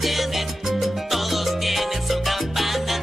tienen, todos tienen su campana.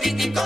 Típico.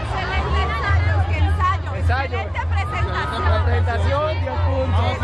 Excelente ensayo, qué ensayo. Ensayo. Excelente presentación. Presentación, 10 puntos.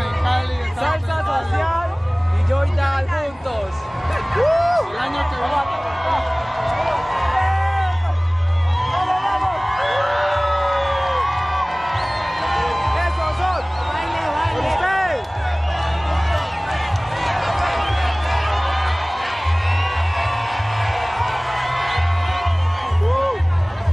Salsa social y Joydal juntos. El año que viene.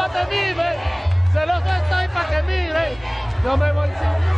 Mundo te mire, se los estoy para que mire. No me voy sin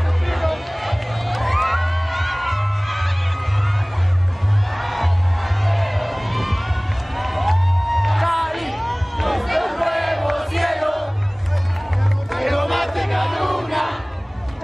luna,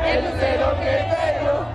el cero que tengo,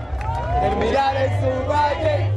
el mirar en su valle,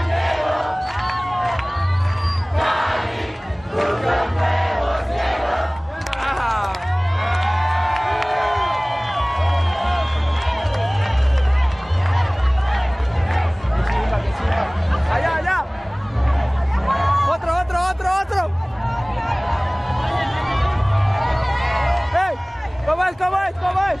¿Cómo es, cómo es, cómo es?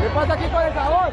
¿Qué pasa aquí con el sabor?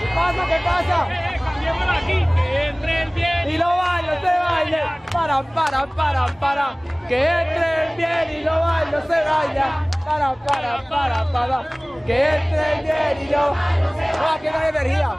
¿Qué pasa, qué pasa? Cambiémoslo aquí, que entre el bien. Y lo bailo, se baila. Para, para, para, para. Que entre el bien y lo bailo, se baila. Para, para, para, para. Que entre el bien y lo No, aquí no hay energía.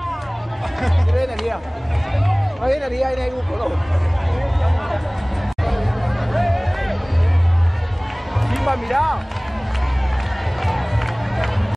Aquí no hay energía. No hay energía en el grupo, no. família